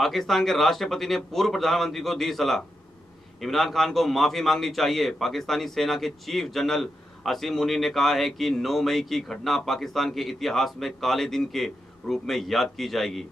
पाकिस्तान के राष्ट्रपति ने पूर्व प्रधानमंत्री को दी सलाह। इमरान खान को माफ़ी मांगनी चाहिए। पाकिस्तानी सेना के चीफ जनरल असीम मुनी ने कहा है कि 9 मई की घटना पाकिस्तान के इतिहास में काले दिन के रूप में याद की जाएगी।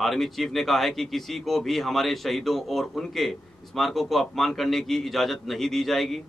आर्मी चीफ ने कहा है कि किसी को भी हमारे शहीदों और उनके स्मारकों को अपमान करने की इजाज़त नहीं दी जाएगी।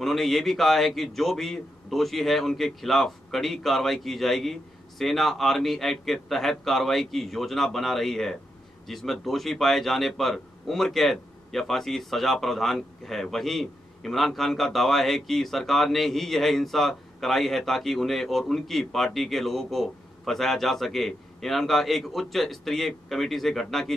उन्होंने ये भी कहा है कि जो भी दोषी है, उनके खिलाफ कड़ी कार्रवाई की जाएगी। सेना आर्मी एक्ट के तहत कार्रवाई की योजना बना रही है। जिसमें दोषी पाए जाने पर उम्र कैद या फांसी सजा प्रावधान है। वहीं इमरान खान का दावा है कि सरकार ने ही यह हिंसा कराई है ताकि उन्हें और उनकी पार्टी के लोगों को फंसाया जा सके। इमरान का एक उच्च स्तरीय कमेटी से घटना की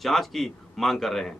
जाँच की मांग कर रहे हैं।